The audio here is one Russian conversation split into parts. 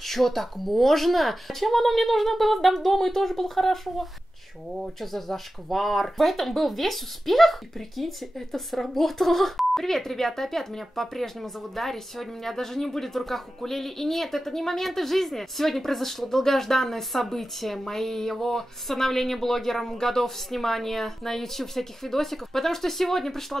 Чё, так можно? Чем оно мне нужно было там дома и тоже было хорошо? Чё, чё за зашквар? В этом был весь успех? И прикиньте, это сработало. Привет, ребята, опять меня по-прежнему зовут Дарья. Сегодня у меня даже не будет в руках укулеле. И нет, это не моменты жизни. Сегодня произошло долгожданное событие моего становления блогером, годов снимания на YouTube всяких видосиков. Потому что сегодня пришла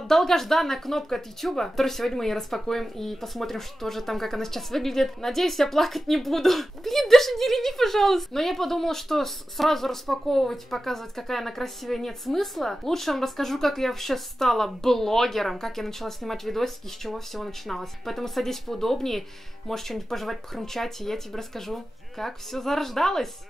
долгожданная кнопка от YouTube, которую сегодня мы и распакуем и посмотрим, что же там, как она сейчас выглядит. Надеюсь, я плакать не буду. Блин, даже не реви, пожалуйста. Но я подумала, что сразу распаковывать показывать, какая она красивая, нет смысла. Лучше вам расскажу, как я вообще стала блогером, как я начала снимать видосики, с чего всего начиналось. Поэтому садись поудобнее, можешь что-нибудь пожевать, похрумчать, и я тебе расскажу, как все зарождалось.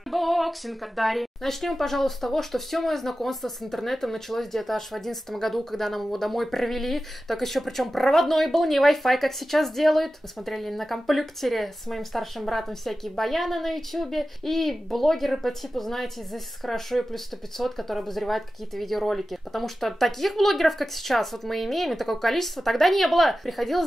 Боксинг от Дарьи. Начнем, пожалуй, с того, что все мое знакомство с интернетом началось где-то аж в одиннадцатом году, когда нам его домой провели. Так еще причем проводной был, не Wi-Fi, как сейчас делают. Мы смотрели на компьютере с моим старшим братом всякие баяны на ютубе. И блогеры по типу, знаете, здесь хорошо и плюс 100-500, которые обозревают какие-то видеоролики. Потому что таких блогеров, как сейчас, вот мы имеем, и такое количество, тогда не было. Приходилось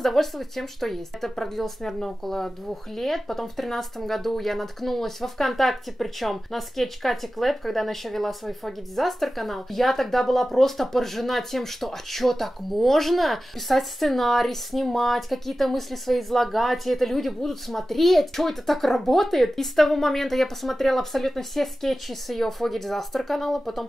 довольствовать тем, что есть. Это продлилось, наверное, около двух лет. Потом в тринадцатом году я наткнулась во ВКонтакте, причем на скетч Кати Клэп, когда она еще вела свой Foggy Disaster канал, я тогда была просто поражена тем, что а чё, так можно? Писать сценарий, снимать, какие-то мысли свои излагать, и это люди будут смотреть. Чё это так работает? И с того момента я посмотрела абсолютно все скетчи с ее Foggy Disaster канала, потом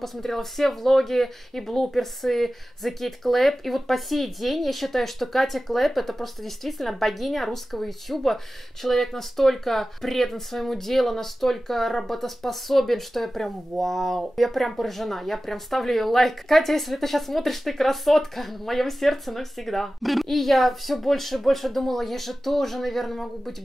посмотрела все влоги и блуперсы за Кейт Клэп, и вот по сей день я считаю, что Катя Клэп это просто действительно богиня русского ютуба, человек настолько предан своему делу, настолько работоспособен, что я прям вау. Я прям поражена, я прям ставлю ей лайк. Катя, если ты сейчас смотришь, ты красотка в моем сердце навсегда. И я все больше и больше думала, я же тоже, наверное, могу быть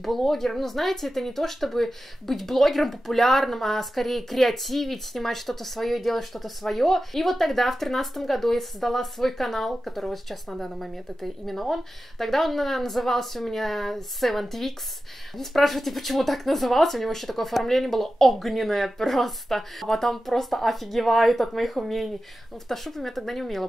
блогером. Ну, знаете, это не то, чтобы быть блогером популярным, а скорее креативить, снимать что-то свое, делать что-то свое. И вот тогда, в тринадцатом году, я создала свой канал, который вот сейчас на данный момент, это именно он. Тогда он назывался у меня Seven Twix. Не спрашивайте, почему так назывался, у него еще такое оформление было огненное просто а там просто офигевает от моих умений. Ну, фотошопом я тогда не умела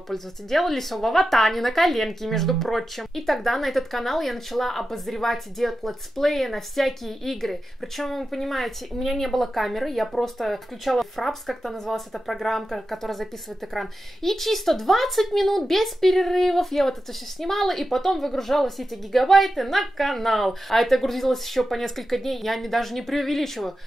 пользоваться. Делали все в аватане, на коленке, между прочим. И тогда на этот канал я начала обозревать и делать летсплеи на всякие игры. Причем, вы понимаете, у меня не было камеры, я просто включала Fraps, как-то называлась эта программка, которая записывает экран. И чисто 20 минут без перерывов я вот это все снимала, и потом выгружала все эти гигабайты на канал. А это грузилось еще по несколько дней, я не, даже не преувеличиваю.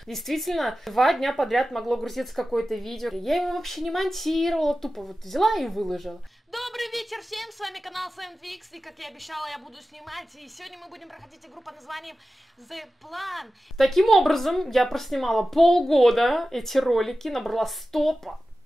Действительно, два дня подряд могло грузиться грузится какое-то видео. Я его вообще не монтировала, тупо вот взяла и выложила. Добрый вечер всем, с вами канал SamTwix, и как я обещала, я буду снимать, и сегодня мы будем проходить игру под названием The Plan. Таким образом, я проснимала полгода эти ролики, набрала 100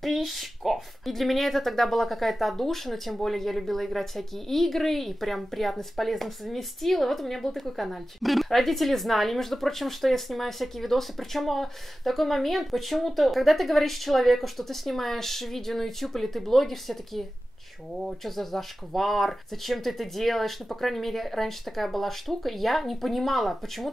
подписчиков. И для меня это тогда была какая-то отдушина, тем более я любила играть всякие игры, и прям приятно с полезным совместила. Вот у меня был такой каналчик. Родители знали, между прочим, что я снимаю всякие видосы. Причем а, такой момент, почему-то, когда ты говоришь человеку, что ты снимаешь видео на YouTube или ты блогер, все такие, чё, чё за зашквар, зачем ты это делаешь? Ну, по крайней мере, раньше такая была штука. Я не понимала, почему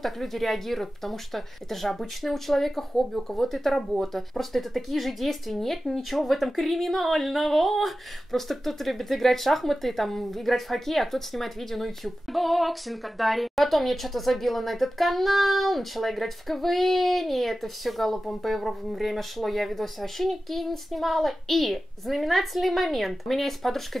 так люди реагируют, потому что это же обычное у человека хобби, у кого-то это работа. Просто это такие же действия, нет ничего в этом криминального. Просто кто-то любит играть в шахматы, там, играть в хоккей, а кто-то снимает видео на YouTube. Боксинг от Дарьи. Потом я что-то забила на этот канал, начала играть в КВН, и это все галопом по Европам время шло, я видосы вообще никакие не снимала. И знаменательный момент. У меня есть подружка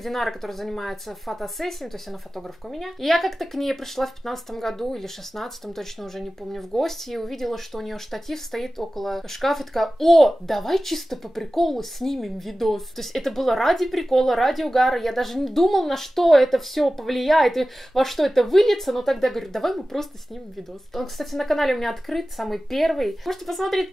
Динара, которая занимается фотосессиями, то есть она фотографка у меня. И я как-то к ней пришла в 15 году или 16 точно уже не помню, в гости, и увидела, что у нее штатив стоит около шкафа, и такая, о, давай чисто по приколу снимем видос. То есть это было ради прикола, ради угара, я даже не думала, на что это все повлияет и во что это выльется, но тогда говорю, давай мы просто снимем видос. Он, кстати, на канале у меня открыт, самый первый. Можете посмотреть,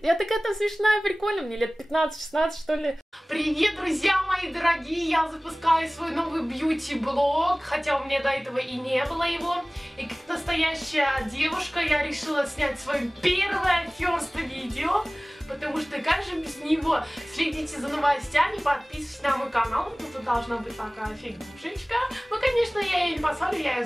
я такая-то смешная, прикольная, мне лет 15-16, что ли. Привет, друзья мои дорогие, я запускаю запускаю свой новый бьюти-блог, хотя у меня до этого и не было его. И как настоящая девушка я решила снять свое первое first видео, потому что как же без него? Следите за новостями, подписывайтесь на мой канал, тут должна быть такая фигушечка. Ну, конечно, я ее не посмотрю, я ее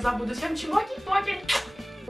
забуду. Всем чмоки-поки!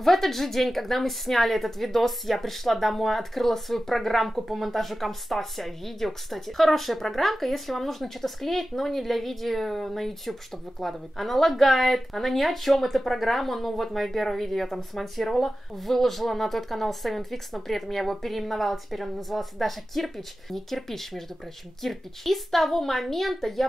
В этот же день, когда мы сняли этот видос, я пришла домой, открыла свою программку по монтажу Камстасия видео, кстати. Хорошая программка, если вам нужно что-то склеить, но не для видео на YouTube, чтобы выкладывать. Она лагает, она ни о чем, эта программа, ну вот мое первое видео я там смонтировала, выложила на тот канал Seven Fix, но при этом я его переименовала, теперь он назывался Даша Кирпич. Не кирпич, между прочим, кирпич. И с того момента я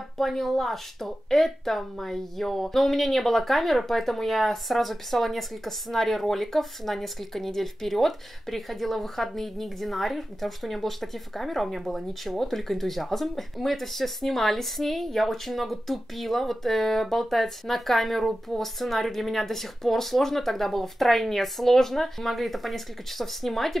поняла, что это мое. Но у меня не было камеры, поэтому я сразу писала несколько сценариев роликов на несколько недель вперед. Приходила в выходные дни к Динаре, потому что у нее был штатив и камера, а у меня было ничего, только энтузиазм. Мы это все снимали с ней. Я очень много тупила. Вот э, болтать на камеру по сценарию для меня до сих пор сложно. Тогда было втройне сложно. Мы могли это по несколько часов снимать, и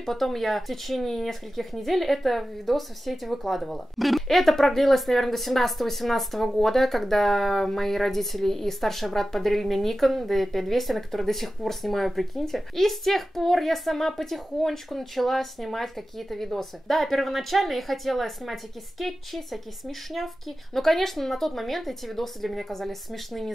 потом я в течение нескольких недель это видосы все эти выкладывала. Это продлилось, наверное, до 17-18 года, когда мои родители и старший брат подарили мне Nikon D5200, на который до сих пор снимаю, прикиньте. И с тех пор я сама потихонечку начала снимать какие-то видосы. Да, первоначально я хотела снимать всякие скетчи, всякие смешнявки. Но, конечно, на тот момент эти видосы для меня казались смешными и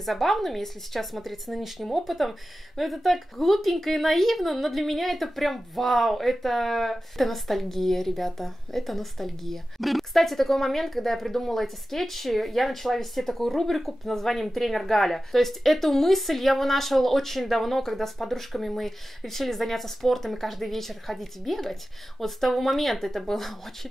забавными, если сейчас смотреть с нынешним опытом. Но это так глупенько и наивно, но для меня это прям вау, это... Это ностальгия, ребята, это ностальгия. Кстати, такой момент, когда я придумала эти скетчи, я начала вести такую рубрику под названием «Тренер Галя». То есть эту мысль я вынашивала очень давно, когда с подружками мы решили заняться спортом и каждый вечер ходить бегать. Вот с того момента это было очень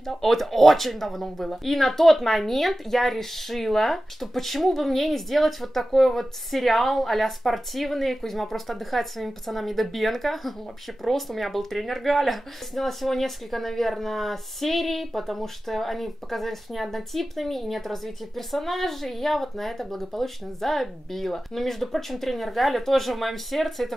давно. Вот очень давно было. И на тот момент я решила, что почему бы мне не сделать вот такой вот сериал а спортивный. Кузьма просто отдыхает своими пацанами до Бенка. Вообще просто. У меня был тренер Галя. Сняла всего несколько, наверное, серий, потому что они показались мне однотипными и нет развития персонажей. И я вот на это благополучно забила. Но, между прочим, тренер Галя тоже в моем сердце. Это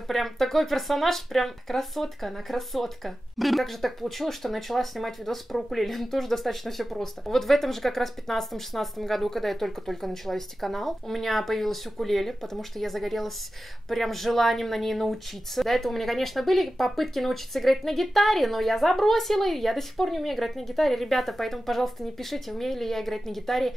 прям такой персонаж, прям красотка, она красотка. Как же так получилось, что начала снимать видос про укулеле? Ну, тоже достаточно все просто. Вот в этом же как раз 15-16 году, когда я только-только начала вести канал, у меня появилась укулеле, потому что я загорелась прям желанием на ней научиться. До этого у меня, конечно, были попытки научиться играть на гитаре, но я забросила, и я до сих пор не умею играть на гитаре. Ребята, поэтому, пожалуйста, не пишите, умею ли я играть на гитаре.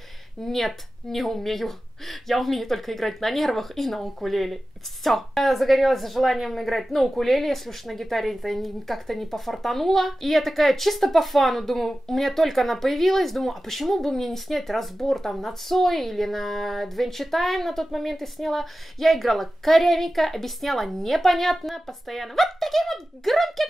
Нет, не умею. Я умею только играть на нервах и на укулеле. Все. Я загорелась желанием играть на укулеле, если уж на гитаре это как-то не пофартануло. И я такая чисто по фану, думаю, у меня только она появилась, думаю, а почему бы мне не снять разбор там на Цой или на Adventure Time на тот момент и сняла. Я играла корявенько, объясняла непонятно, постоянно вот таким вот громким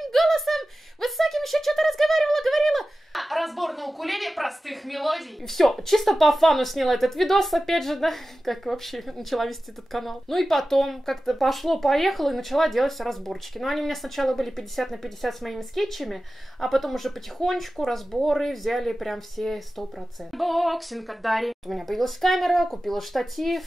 голосом, высоким еще что-то разговаривала, говорила. Разбор на укулеле простых мелодий. Все, чисто по фану сняла этот видос, опять же, да, как вообще начала вести этот канал. Ну и потом как-то пошло-поехало и начала делать разборчики. Но они у меня сначала были 50 на 50 с моими скетчами, а потом уже потихонечку разборы взяли прям все 100%. Боксинг от Дарьи. У меня появилась камера, купила штатив,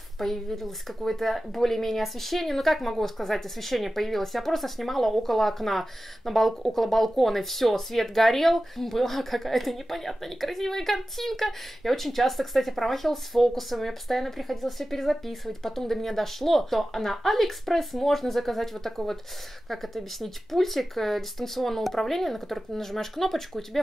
появилось какое-то более-менее освещение. Ну как могу сказать, освещение появилось? Я просто снимала около окна, на балк около балкона, все, свет горел, была какая-то непонятная некрасивая картинка. Я очень часто, кстати, промахивалась с фокусом, мне постоянно приходилось все перезаписывать. Потом до меня дошло, что на Алиэкспресс можно заказать вот такой вот, как это объяснить, пультик э, дистанционного управления, на который ты нажимаешь кнопочку, у тебя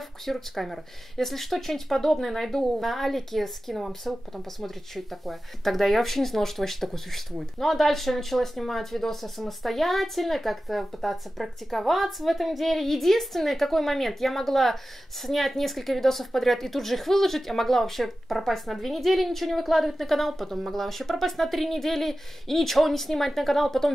фокусируется камера. Если что, что-нибудь подобное найду на Алике, скину вам ссылку, потом посмотрите, что это такое. Тогда я вообще не знала, что вообще такое существует. Ну а дальше я начала снимать видосы самостоятельно, как-то пытаться практиковаться в этом деле. Единственный какой момент, я могла снять несколько видосов подряд и тут же их выложить, я могла вообще пропасть на две недели, ничего не выкладывать на канал, потом могла вообще пропасть на три недели и ничего не снимать на канал, потом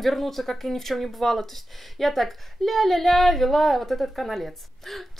вернуться, как и ни в чем не бывало. То есть я так ля-ля-ля вела вот этот каналец.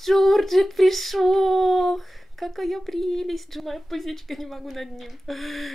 Джорджик пришел! Какая прелесть! Моя пузичка, не могу над ним.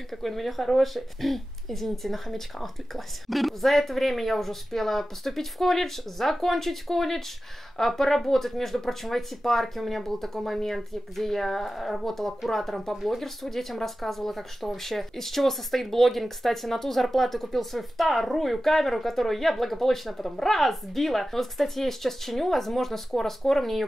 Какой он у меня хороший. Извините, на хомячка отвлеклась. За это время я уже успела поступить в колледж, закончить колледж, а, поработать, между прочим, в IT-парке. У меня был такой момент, где я работала куратором по блогерству, детям рассказывала, как что вообще, из чего состоит блогинг. Кстати, на ту зарплату купил свою вторую камеру, которую я благополучно потом разбила. Вот, кстати, я сейчас чиню, возможно, скоро-скоро мне ее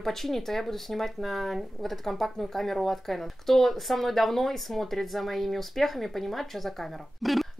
починить, и я буду снимать на вот эту компактную камеру от Canon. Кто со мной давно и смотрит за моими успехами, понимает, что за камера.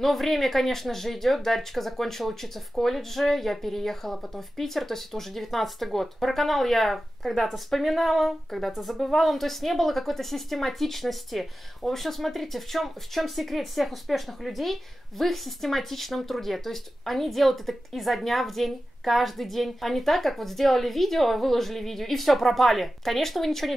Но время, конечно же, идет. Даречка закончила учиться в колледже, я переехала потом в Питер, то есть это уже 19 год. Про канал я когда-то вспоминала, когда-то забывала, ну, то есть не было какой-то систематичности. В общем, смотрите, в чем, в чем секрет всех успешных людей в их систематичном труде. То есть они делают это изо дня в день, каждый день, а не так, как вот сделали видео, выложили видео, и все, пропали. Конечно, вы ничего не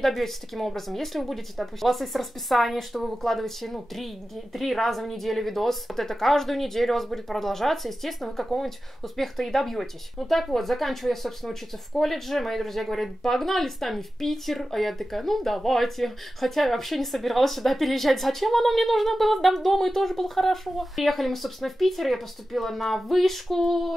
добьетесь таким образом. Если вы будете, допустим, у вас есть расписание, что вы выкладываете, ну, три, три раза в неделю видос, вот это каждую неделю у вас будет продолжаться, естественно, вы какого-нибудь успеха-то и добьетесь. Ну так вот, заканчиваю я, собственно, учиться в колледже, мои друзья говорят, погнали с нами в Питер, а я такая, ну, давайте. Хотя я вообще не собиралась сюда переезжать. Зачем оно мне нужно было? Там дома и тоже было хорошо. Приехали мы, собственно, в Питер, я поступила на вышку,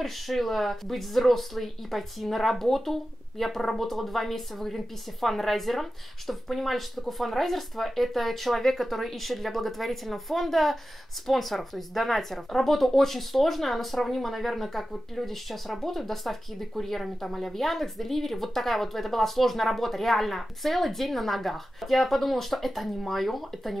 решила быть взрослой и пойти на работу. Я проработала два месяца в Гринписе фанрайзером. Чтобы вы понимали, что такое фанрайзерство, это человек, который ищет для благотворительного фонда спонсоров, то есть донатеров. Работа очень сложная, она сравнима, наверное, как вот люди сейчас работают, доставки еды курьерами там а в Яндекс, Деливери. Вот такая вот, это была сложная работа, реально. Целый день на ногах. Я подумала, что это не мое, это не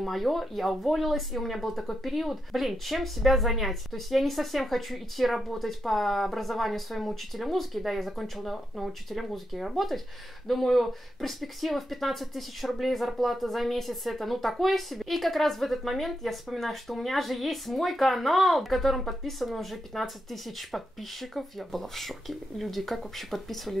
мое. Я уволилась, и у меня был такой период, блин, чем себя занять? То есть я не совсем хочу идти работать по образованию своему учителю музыки, да, я закончила на, на учителя музыки, музыке работать. Думаю, перспектива в 15 тысяч рублей зарплата за месяц это ну такое себе. И как раз в этот момент я вспоминаю, что у меня же есть мой канал, в котором подписано уже 15 тысяч подписчиков. Я была в шоке. Люди как вообще подписывали,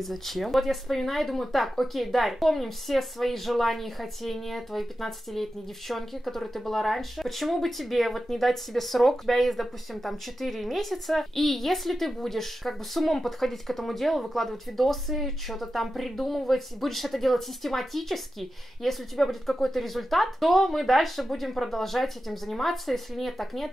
зачем? Вот я вспоминаю и думаю, так, окей, Дарь, помним все свои желания и хотения твоей 15-летней девчонки, которой ты была раньше. Почему бы тебе вот не дать себе срок? У тебя есть, допустим, там 4 месяца, и если ты будешь как бы с умом подходить к этому делу, выкладывать видосы, что-то там придумывать, будешь это делать систематически, если у тебя будет какой-то результат, то мы дальше будем продолжать этим заниматься. Если нет, так нет,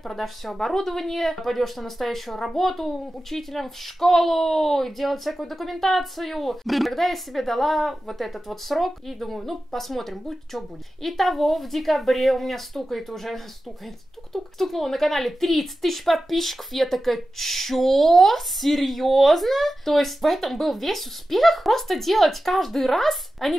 продашь все оборудование, пойдешь на настоящую работу учителем в школу, делать всякую документацию. Тогда я себе дала вот этот вот срок и думаю, ну, посмотрим, будет, что будет. Итого, в декабре у меня стукает уже, стукает, тук-тук, стукнуло на канале 30 тысяч подписчиков. Я такая, чё? Серьезно? То есть в этом был весь успех? Просто делать каждый раз, а не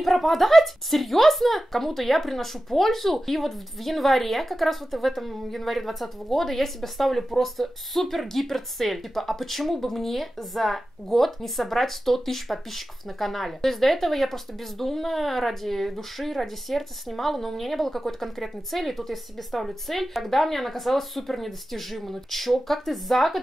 пропадать? Серьезно? Кому-то я приношу пользу. И вот в январе, как раз вот в этом январе 2020 года, я себе ставлю просто супер-гипер цель. Типа, а почему бы мне за год не собрать 100 тысяч подписчиков на канале? То есть до этого я просто бездумно ради души, ради сердца снимала, но у меня не было какой-то конкретной цели. И тут я себе ставлю цель, когда мне она казалась супер недостижима. Ну чё, как ты за год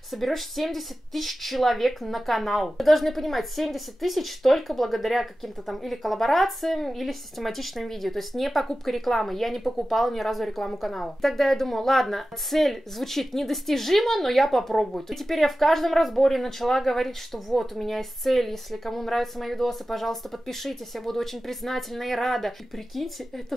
соберешь 70 тысяч человек на канал? Вы должны понимать, 70 тысяч только благодаря каким-то там или коллаборациям, или систематичным видео. То есть не покупка рекламы. Я не покупала ни разу рекламу канала. Тогда я думаю, ладно, цель звучит недостижимо, но я попробую. И теперь я в каждом разборе начала говорить, что вот, у меня есть цель, если кому нравятся мои видосы, пожалуйста, подпишитесь, я буду очень признательна и рада. И прикиньте, это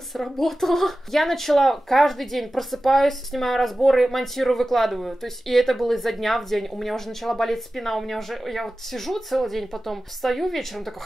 сработало. Я начала каждый день просыпаюсь, снимаю разборы, монтирую, выкладываю. То есть и это было изо дня в день. У меня уже начала болеть спина, у меня уже, я вот сижу целый день, потом встаю вечером, такой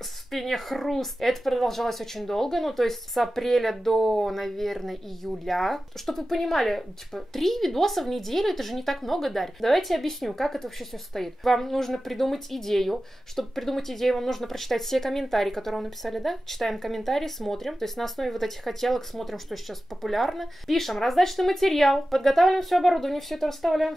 в спине хруст. Это продолжалось очень долго, ну, то есть с апреля до, наверное, июля. Чтобы вы понимали, типа, три видоса в неделю, это же не так много, Дарь. Давайте объясню, как это вообще все стоит. Вам нужно придумать идею. Чтобы придумать идею, вам нужно прочитать все комментарии, которые вы написали, да? Читаем комментарии, смотрим. То есть на основе вот этих хотелок смотрим, что сейчас популярно. Пишем раздачный материал, подготавливаем все оборудование, все это расставляем,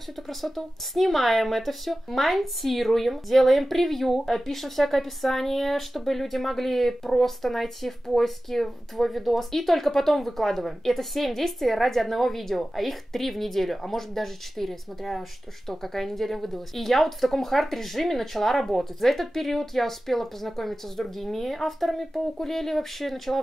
всю эту красоту. Снимаем это все, монтируем, делаем превью, э, пишем всякое описание, чтобы люди могли просто найти в поиске твой видос. И только потом выкладываем. И это 7 действий ради одного видео, а их 3 в неделю, а может даже 4, смотря что, что какая неделя выдалась. И я вот в таком хард-режиме начала работать. За этот период я успела познакомиться с другими авторами по укулеле, вообще начала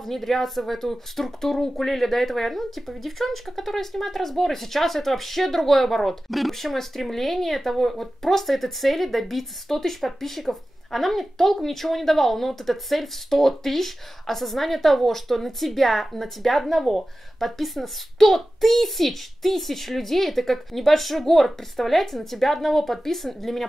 внедряться в эту структуру укулеле. До этого я, ну, типа, девчоночка, которая снимает разборы. Сейчас это вообще другой оборот. Вообще мое стремление того, вот просто этой цели добиться 100 тысяч подписчиков она мне толком ничего не давала. Но вот эта цель в 100 тысяч, осознание того, что на тебя, на тебя одного подписано 100 тысяч, тысяч людей, это как небольшой город, представляете, на тебя одного подписан, для меня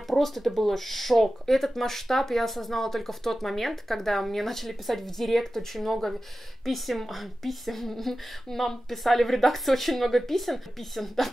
просто это было шок. Этот масштаб я осознала только в тот момент, когда мне начали писать в директ очень много писем, писем, нам писали в редакции очень много писем, писем, да,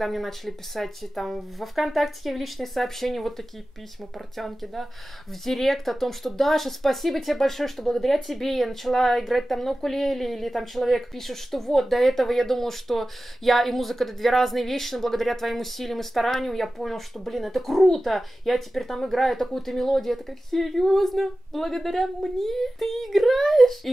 когда мне начали писать там во ВКонтакте в личные сообщения, вот такие письма, портянки, да, в директ о том, что Даша, спасибо тебе большое, что благодаря тебе я начала играть там на укулеле, или там человек пишет, что вот, до этого я думал, что я и музыка это две разные вещи, но благодаря твоим усилиям и старанию я понял, что, блин, это круто, я теперь там играю такую-то мелодию, я такая, серьезно, благодаря мне ты играешь? И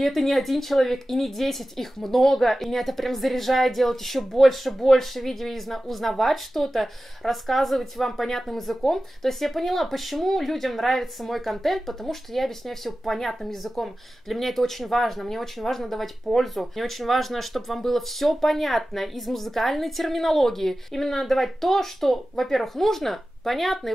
это не один человек, и не десять, их много, и меня это прям заряжает делать еще больше, больше видео из, узнавать что-то, рассказывать вам понятным языком. То есть я поняла, почему людям нравится мой контент, потому что я объясняю все понятным языком. Для меня это очень важно. Мне очень важно давать пользу. Мне очень важно, чтобы вам было все понятно из музыкальной терминологии. Именно давать то, что, во-первых, нужно, понятно, и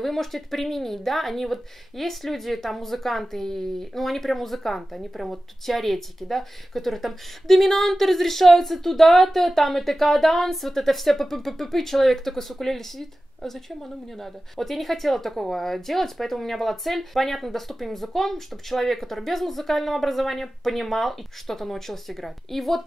вы можете это применить, да, они вот, есть люди, там, музыканты, ну, они прям музыканты, они прям вот теоретики, да, которые там, доминанты разрешаются туда-то, там, это каданс, вот это все, п п п человек такой с укулеле сидит, а зачем оно мне надо? Вот я не хотела такого делать, поэтому у меня была цель понятным, доступным языком, чтобы человек, который без музыкального образования, понимал и что-то научился играть. И вот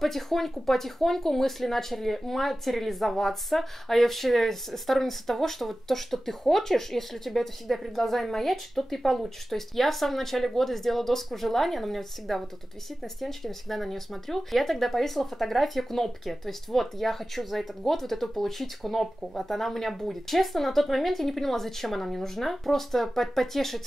потихоньку-потихоньку мысли начали материализоваться, а я вообще сторонница того, что вот то, что ты хочешь, если у тебя это всегда перед глазами маячит, то ты получишь. То есть я в самом начале года сделала доску желания, она у меня всегда вот тут висит на стеночке, я всегда на нее смотрю. Я тогда повесила фотографию кнопки. То есть вот, я хочу за этот год вот эту получить кнопку, вот она у меня будет. Честно, на тот момент я не поняла, зачем она мне нужна. Просто потешить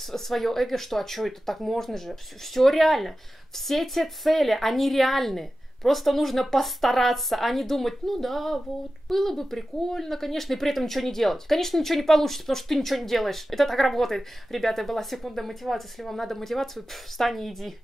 свое эго, что а что это так можно же? Все реально. Все те цели, они реальны. Просто нужно постараться, а не думать, ну да, вот, было бы прикольно, конечно, и при этом ничего не делать. Конечно, ничего не получится, потому что ты ничего не делаешь. Это так работает. Ребята, была секунда мотивации. Если вам надо мотивацию, пф, встань и иди.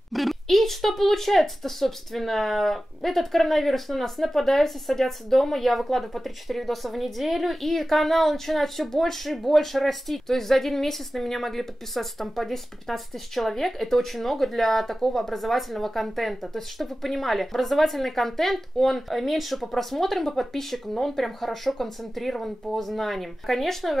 И что получается-то, собственно? Этот коронавирус на нас нападает, все садятся дома, я выкладываю по 3-4 видоса в неделю, и канал начинает все больше и больше расти. То есть за один месяц на меня могли подписаться там по 10-15 тысяч человек. Это очень много для такого образовательного контента. То есть, чтобы вы понимали, образовательный контент, он меньше по просмотрам, по подписчикам, но он прям хорошо концентрирован по знаниям. Конечно,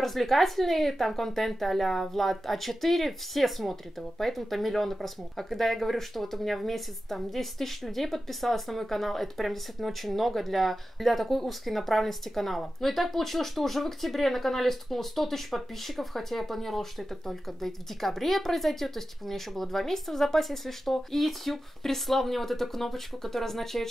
развлекательный там контент а-ля Влад А4, все смотрят его, поэтому там миллионы просмотров. А когда я говорю, что вот у меня в месяц там 10 тысяч людей подписалось на мой канал. Это прям действительно очень много для, для такой узкой направленности канала. Ну и так получилось, что уже в октябре на канале стукнуло 100 тысяч подписчиков, хотя я планировала, что это только в декабре произойдет. То есть, типа, у меня еще было два месяца в запасе, если что. И YouTube прислал мне вот эту кнопочку, которая означает,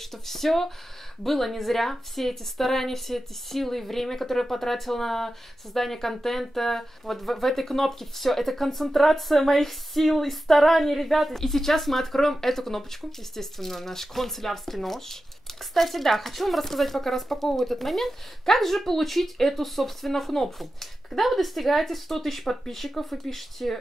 что все было не зря. Все эти старания, все эти силы и время, которое я потратила на создание контента. Вот в, в этой кнопке все. Это концентрация моих сил и стараний, ребята. И сейчас мы откроем эту кнопочку, естественно, наш канцелярский нож. Кстати, да, хочу вам рассказать, пока распаковываю этот момент, как же получить эту, собственно, кнопку. Когда вы достигаете 100 тысяч подписчиков и пишете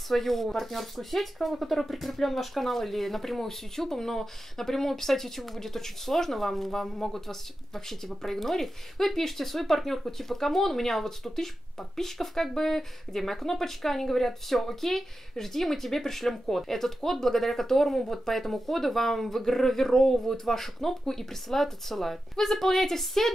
свою партнерскую сеть, к которой прикреплен ваш канал, или напрямую с YouTube, но напрямую писать YouTube будет очень сложно, вам, вам могут вас вообще типа проигнорить, вы пишете свою партнерку, типа, come on, у меня вот 100 тысяч подписчиков, как бы, где моя кнопочка, они говорят, все, окей, жди, мы тебе пришлем код. Этот код, благодаря которому вот по этому коду вам выгравировывают вашу кнопку и присылают, отсылают. Вы заполняете все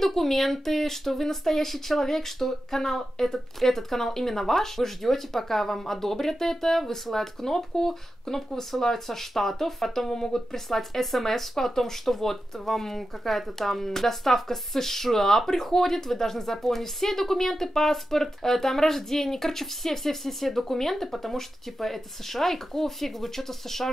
документы, что вы настоящий человек, что канал этот, этот этот канал именно ваш, вы ждете, пока вам одобрят это, высылают кнопку, кнопку высылают со Штатов, потом вам могут прислать смс о том, что вот вам какая-то там доставка с США приходит, вы должны заполнить все документы, паспорт, э, там рождение, короче, все-все-все-все документы, потому что, типа, это США, и какого фига вы что-то с США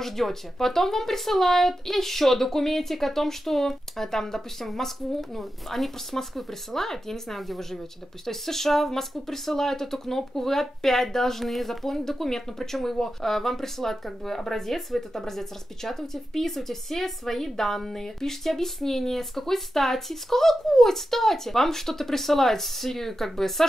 ждете. Потом вам присылают еще документик о том, что э, там, допустим, в Москву, ну, они просто с Москвы присылают, я не знаю, где вы живете, допустим, то есть США в Москву присылают нажимают эту кнопку, вы опять должны заполнить документ, ну причем его э, вам присылают как бы образец, вы этот образец распечатываете, вписываете все свои данные, пишите объяснение, с какой стати, с какой стати, вам что-то присылают с, как бы со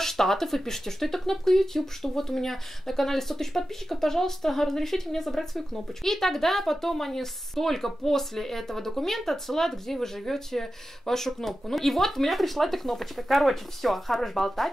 штатов, и пишете, что это кнопка YouTube, что вот у меня на канале 100 тысяч подписчиков, пожалуйста, разрешите мне забрать свою кнопочку. И тогда потом они только после этого документа отсылают, где вы живете, вашу кнопку. Ну и вот у меня пришла эта кнопочка. Короче, все, хорош болтать.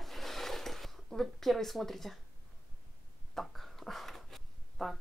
Вы первый смотрите. Так. Так.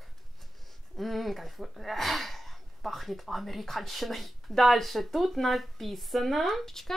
М-м, кайф. Пахнет американщиной. Дальше тут написано...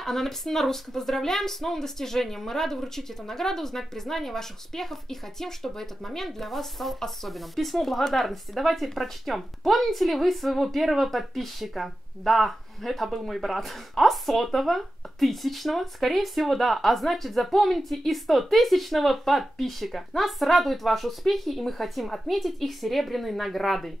Она написана на русском. Поздравляем с новым достижением. Мы рады вручить эту награду в знак признания ваших успехов и хотим, чтобы этот момент для вас стал особенным. Письмо благодарности. Давайте прочтем. Помните ли вы своего первого подписчика? Да, это был мой брат. А сотого, тысячного, скорее всего, да. А значит, запомните и сто тысячного подписчика. Нас радуют ваши успехи, и мы хотим отметить их серебряной наградой.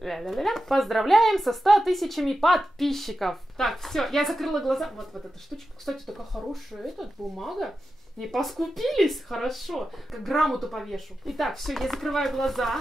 Ля-ля-ля. Поздравляем со 100 тысячами подписчиков. Так, все, я закрыла глаза. Вот, вот эта штучка, кстати, такая хорошая. Этот бумага. Не поскупились? Хорошо. Как грамоту повешу. Итак, все, я закрываю глаза.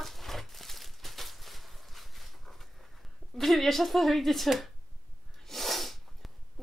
Блин, я сейчас, видите,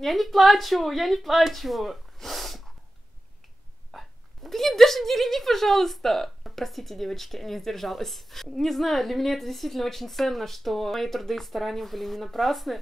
я не плачу, я не плачу. Не реви, пожалуйста. Простите, девочки, я не сдержалась. Не знаю, для меня это действительно очень ценно, что мои труды и старания были не напрасны.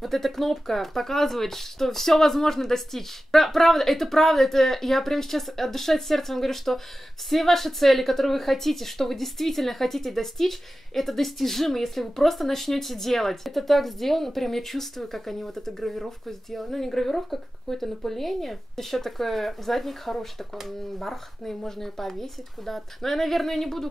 Вот эта кнопка показывает, что все возможно достичь. Пра- правда, это правда, это я прямо сейчас от души от сердца вам говорю, что все ваши цели, которые вы хотите, что вы действительно хотите достичь, это достижимо, если вы просто начнете делать. Это так сделано, прям я чувствую, как они вот эту гравировку сделали. Ну, не гравировка, как какое-то напыление. Еще такой задник хороший, такой бархатный, можно ее повесить куда-то. Но я, наверное, не буду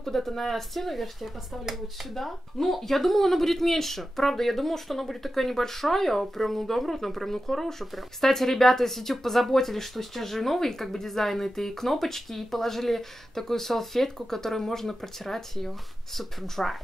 куда-то на стену вешать, я поставлю вот сюда. Ну, я думала, она будет меньше. Правда, я думала, что она будет такая небольшая, прям, ну, добротная, прям, ну, хорошая прям. Кстати, ребята из YouTube позаботились, что сейчас же новый, как бы, дизайн этой кнопочки, и положили такую салфетку, которой можно протирать ее. Супер dry.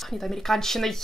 Пахнет американщиной.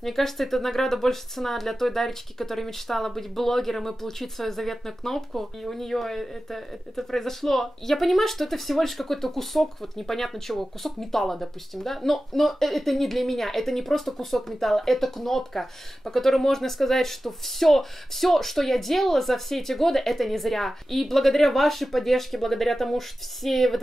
Мне кажется, эта награда больше цена для той Даречки, которая мечтала быть блогером и получить свою заветную кнопку. И у нее это, это произошло. Я понимаю, что это всего лишь какой-то кусок, вот непонятно чего, кусок металла, допустим, да? Но, но это не для меня, это не просто кусок металла, это кнопка, по которой можно сказать, что все, все, что я делала за все эти годы, это не зря. И благодаря вашей поддержке, благодаря тому, что все вот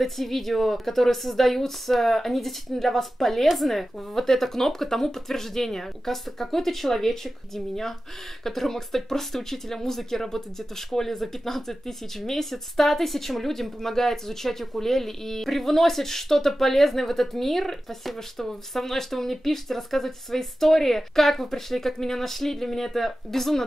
эти видео, которые создаются, они действительно для вас полезны, вот эта кнопка тому подтверждение какой-то человечек, где меня, который мог стать просто учителем музыки, работать где-то в школе за 15 тысяч в месяц, 100 тысячам людям помогает изучать укулеле и привносит что-то полезное в этот мир. Спасибо, что вы со мной, что вы мне пишете, рассказываете свои истории, как вы пришли, как меня нашли. Для меня это безумно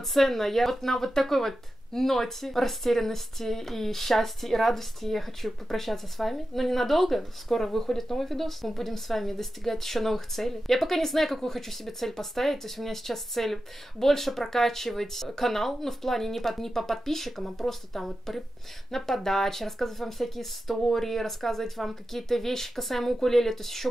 ценно. Я вот на вот такой вот ноте растерянности и счастья и радости я хочу попрощаться с вами. Но ненадолго. Скоро выходит новый видос. Мы будем с вами достигать еще новых целей. Я пока не знаю, какую хочу себе цель поставить. То есть у меня сейчас цель больше прокачивать канал. Ну, в плане не по, не по подписчикам, а просто там вот при, на подаче, рассказывать вам всякие истории, рассказывать вам какие-то вещи касаемо укулеле. То есть еще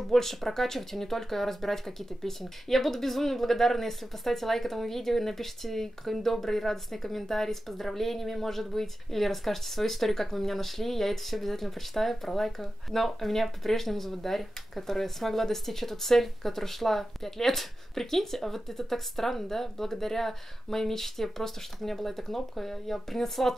больше прокачивать, а не только разбирать какие-то песенки. Я буду безумно благодарна, если вы поставите лайк этому видео и напишите какой-нибудь добрый радостный комментарий с поздравлением поздравлениями, может быть, или расскажете свою историю, как вы меня нашли, я это все обязательно прочитаю, пролайкаю. Но меня по-прежнему зовут Дарья, которая смогла достичь эту цель, которая шла пять лет. Прикиньте, а вот это так странно, да? Благодаря моей мечте, просто чтобы у меня была эта кнопка, я принесла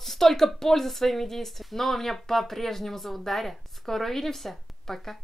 столько пользы своими действиями. Но меня по-прежнему зовут Дарья. Скоро увидимся. Пока.